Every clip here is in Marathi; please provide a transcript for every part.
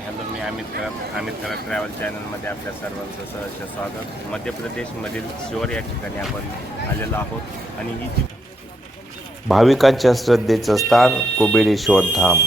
हाय हॅलो मी अमित खरात अमित खरात ट्रॅव्हल चॅनलमध्ये आपल्या सर्वांचं सहर्ष स्वागत. मध्य प्रदेशमधील शिवर या ठिकाणी आपण आलेलो आहोत. आणि ही जी भाविकांच्या श्रद्धेचं स्थान कुबेरेश्वर धाम.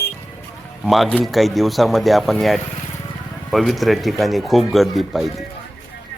मागील काही दिवसामध्ये आपण या पवित्र ठिकाणी खूप गर्दी पाहिली.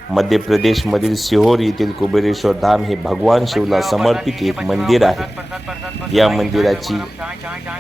मध्य प्रदेशमधील सिहोर येथील कुबेरेश्वर धाम हे भगवान शिवला समर्पित एक मंदिर आहे. या मंदिराची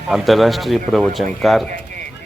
आंतरराष्ट्रीय प्रवचनकार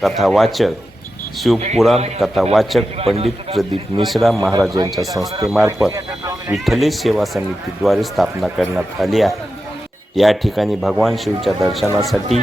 कथावाचक शिवपुराण कथावाचक पंडित प्रदीप मिश्रा महाराज यांच्या संस्थेमार्फत विठ्ठली सेवा समितीद्वारे स्थापना करण्यात आली आहे. या ठिकाणी भगवान शिवच्या दर्शनासाठी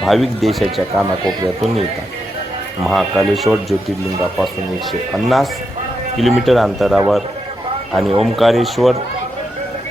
भाविक देशाच्या कानाकोपऱ्यातून येतात. महाकालेश्वर ज्योतिर्लिंगापासून एकशे पन्नास किलोमीटर अंतरावर आणि ओंकारेश्वर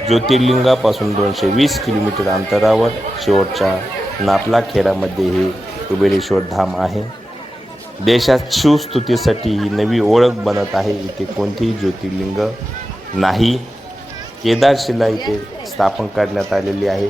ज्योतिर्लिंगापासून दोनशे वीस किलोमीटर अंतरावर शेवटच्या नापला खेड्यामध्ये हे कुबेरेश्वर धाम आहे. देशात शिवस्तुतीसाठी ही नवी ओळख बनत आहे. इथे कोणतेही ज्योतिर्लिंग नाही. केदारशिला इथे स्थापन करण्यात आलेली आहे.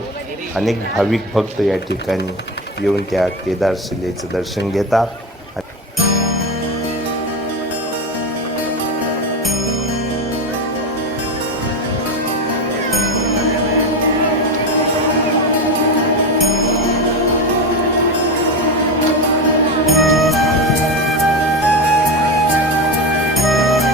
अनेक भाविक भक्त या ठिकाणी येऊन त्या केदारशिलेचं दर्शन घेतात.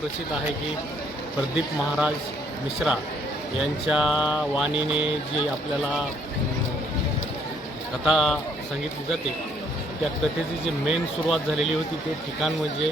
प्रसिद्ध आहे की प्रदीप महाराज मिश्रा यांच्या वाणीने जी आपल्याला कथा सांगितली जाते त्या कथेची जी मेन सुरुवात झालेली होती ते ठिकाण म्हणजे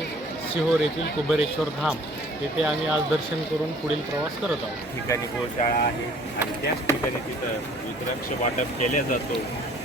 सिहोर येथील कुबेरेश्वर धाम. तेथे आम्ही आज दर्शन करून पुढील प्रवास करत आहोत. ठिकाणी गोशाळा आहे आणि त्याच ठिकाणी तिथं रुद्राक्ष वाटप केले जातो.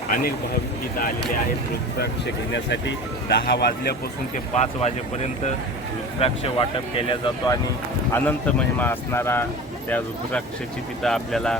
अनेक भाविक तिथं आलेले आहेत. रुद्राक्ष घेण्यासाठी दहा वाजल्यापासून ते पाच वाजेपर्यंत रुद्राक्ष वाटप केल्या जातो आणि अनंत महिमा असणारा त्या रुद्राक्षाची तिथं आपल्याला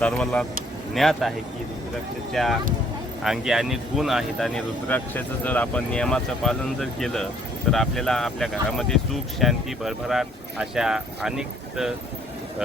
सर्वांना ज्ञात आहे की रुद्राक्षाच्या अंगी अनेक गुण आहेत आणि रुद्राक्षाचं जर आपण नियमाचं पालन जर केलं तर आपल्याला आपल्या घरामध्ये सुख शांती भरभराट अशा अनेक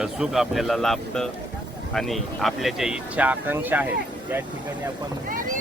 सुख आपल्याला लाभतं आणि आपल्या ज्या इच्छा आकांक्षा आहेत त्या ठिकाणी आपण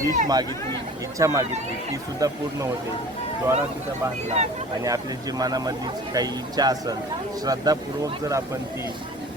विष मागितली इच्छा मागितली ती सुद्धा पूर्ण होते. द्वारा तिथं बांधला आणि आपल्या जी मनामधली काही इच्छा असेल श्रद्धापूर्वक जर आपण ती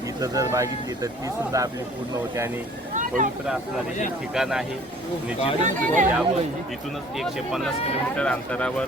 इथं जर मागितली तर ती सुद्धा आपली पूर्ण होते. आणि पवित्र असणारे हे ठिकाण आहे निश्चितच यावं. इथूनच एकशे पन्नास किलोमीटर अंतरावर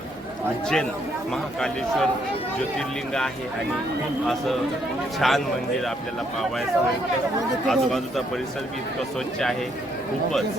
उज्जैन महाकालेश्वर ज्योतिर्लिंग आहे आणि खूप असं छान मंदिर आपल्याला पाहावयास मिळतं. आजूबाजूचा परिसर बी इतकं स्वच्छ आहे. खूपच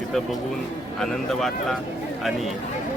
तिथं बघून आनंद वाटला आणि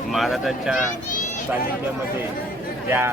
महाराजांच्या सानिध्यामध्ये त्या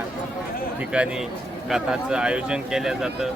ठिकाणी कथाचं आयोजन केलं जातं.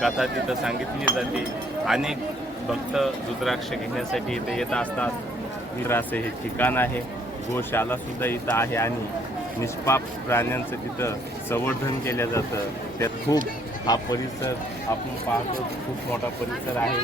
कथा तिथं सांगितली जाते. अनेक भक्त रुद्राक्ष घेण्यासाठी इथे येत असतात. वीराचे हे ठिकाण आहे. गोशालासुद्धा इथं आहे आणि निष्पाप प्राण्यांचं तिथं संवर्धन केलं जातं. त्यात खूप हा परिसर आपण पाहतो खूप मोठा परिसर आहे.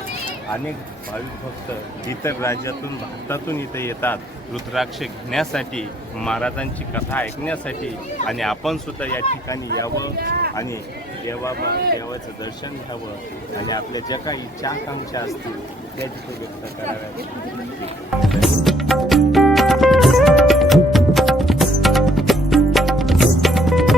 अनेक भाविक भक्त इतर राज्यातून भारतातून इथे येतात. रुद्राक्ष घेण्यासाठी महाराजांची कथा ऐकण्यासाठी आणि आपण सुद्धा या ठिकाणी यावं आणि देवा देवाचं दर्शन घ्यावं आणि आपल्या ज्या काही इच्छा आकांक्षा असतील त्या तिथे व्यक्त कराव्यात.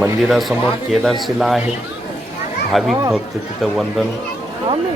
मंदिरासमोर केदारशिला आहे. भाविक भक्त तिथं वंदन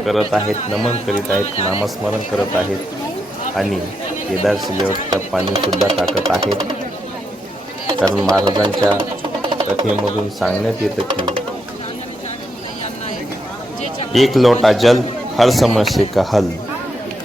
करत आहेत नमन करीत आहेत नामस्मरण करत आहेत आणि केदारशिलेवर पाणीसुद्धा टाकत आहेत. कारण महाराजांच्या कथेमधून सांगण्यात येतं की एक लोटा जल हर समस्ये का हल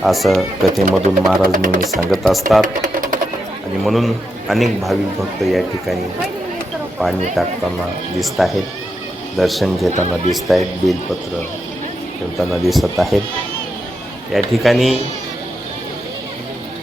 असं कथेमधून महाराज नेहमी सांगत असतात. आणि म्हणून अनेक भाविक भक्त या ठिकाणी पाणी टाकताना दिसत आहेत. दर्शन घेताना दिसत आहेत. बेलपत्र ठेवताना दिसत आहेत. या ठिकाणी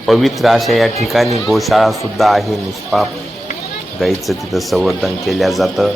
पवित्र अशा या ठिकाणी गोशाळा सुद्धा आहे. निष्पाप गाईचं तिथं संवर्धन केल्या जातं.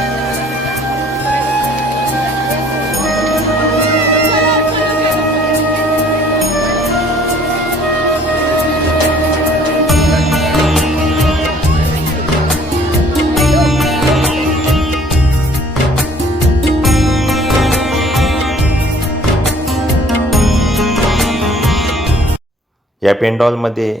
या पेंडॉलमध्ये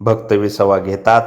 भक्त विसावा घेतात.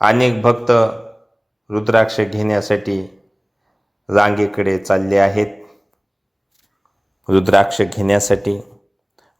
अनेक भक्त रुद्राक्ष घेण्यासाठी रांगेकडे चालले आहेत. रुद्राक्ष घेण्यासाठी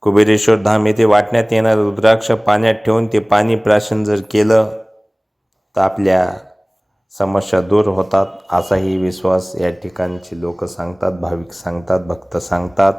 कुबेरेश्वर धाम येथे वाटण्यात येणारं रुद्राक्ष पाण्यात ठेवून ते पाणी प्राशन जर केलं तर आपल्या समस्या दूर होतात असाही विश्वास या ठिकाणचे लोक सांगतात भाविक सांगतात भक्त सांगतात.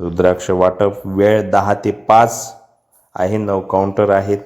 रुद्राक्ष वाटप वेळ दहा ते पाच आहे. नऊ काउंटर आहेत.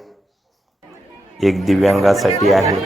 एक दिव्यांगासाठी आहे.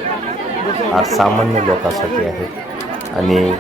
आठ सामान्य लोकांसाठी आहे. आणि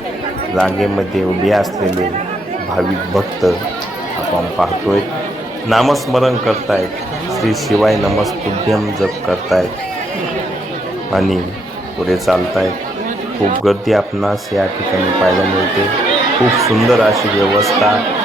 रांगेमध्ये उभे असलेले भाविक भक्त आपण पाहतोय. नामस्मरण करतायत. श्री शिवाय नमस्तुभ्यम जप करतायत. आणि पुढे चालतायत. खूप गर्दी आपणास या ठिकाणी पाहायला मिळते. खूप सुंदर अशी व्यवस्था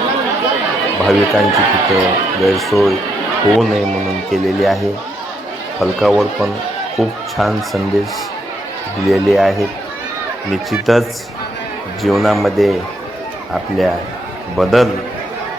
भाविकांची तिथं गैरसोय होऊ नये म्हणून केलेली आहे. फलकावर पण खूप छान संदेश दिलेले आहेत. निश्चितच जीवनामध्ये आपल्या बदल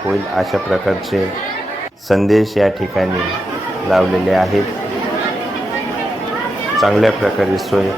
होईल अशा प्रकारचे संदेश या ठिकाणी लावलेले आहेत. चांगल्या प्रकारे सोय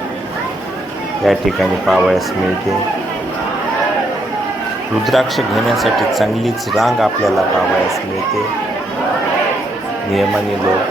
या ठिकाणी पाहावयास मिळते. रुद्राक्ष घेण्यासाठी चांगलीच रांग आपल्याला पाहावयास मिळते. नियमाने लोक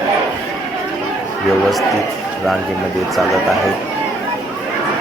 व्यवस्थित रांगेमध्ये चालत आहेत.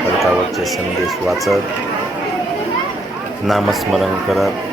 फलकावरचे संदेश वाचत नामस्मरण करत.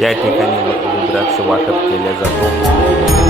या ठिकाणी रुद्राक्ष वाटप केले जातो.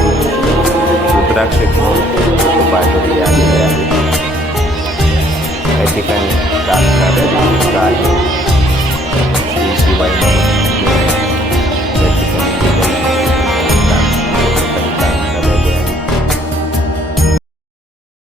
रुद्राक्ष घेऊन लोक